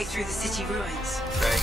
way through the city ruins. Hey,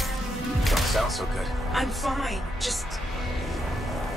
don't sound so good. I'm fine. Just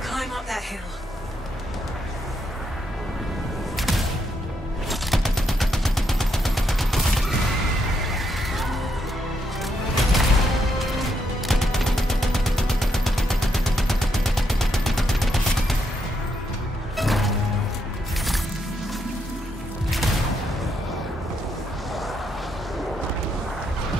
climb up that hill.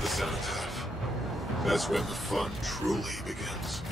The cenotaph. That's when the fun truly begins.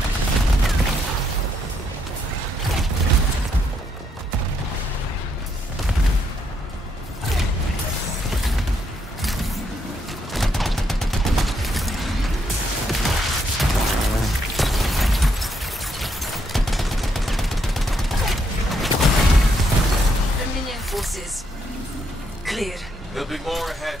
Cleared. There'll be more ahead.